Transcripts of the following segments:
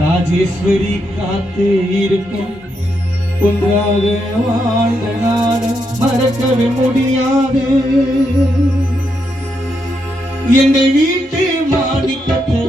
ராஜேஸ்வரி காத்து இருக்கும். ஒன்றாக வாழ்ந்த நாடம் மறக்கவே முடியாது. என்னை வீட்டு மாணிக்கத்தை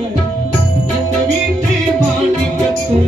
எங்க வீட்டு மாணிக்கத்தை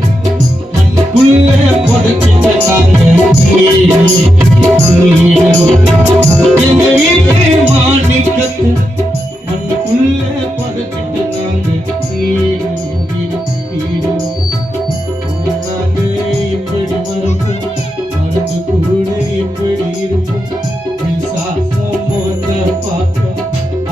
மண்ணுக்குள்ள புதைச்சு நாங்கள்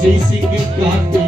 facing a God.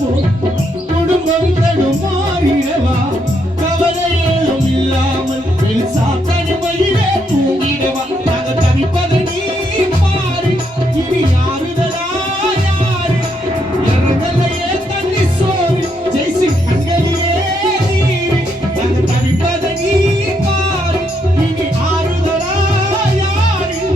போய்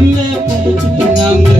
ne pochu nam ne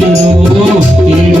to ro ti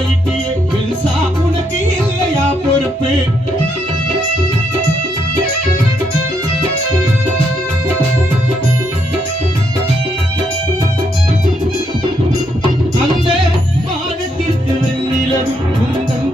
போயிட்டியே. பெருசா உனக்கு இல்லையா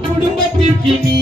குடும்பத்திற்கு நீ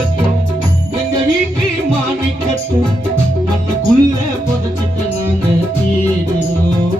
மாணிக்கட்டும் எங்க வீட்டு மாணிக்கட்டும் மண்ணுக்குள்ள புதைச்சிட்ட நாங்க தேடுறோம்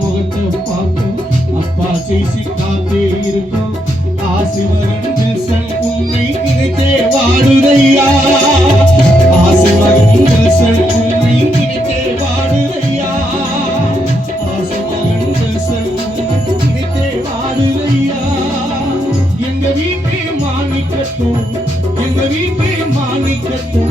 முகத்தை பார்ப்போம். அப்பா செய்சி காத்தே இருக்கும். ஆசை வரும் தில்சா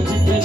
மண்ணுக்குள்ள புதைச்சிட்ட நாங்க வீடு வீடு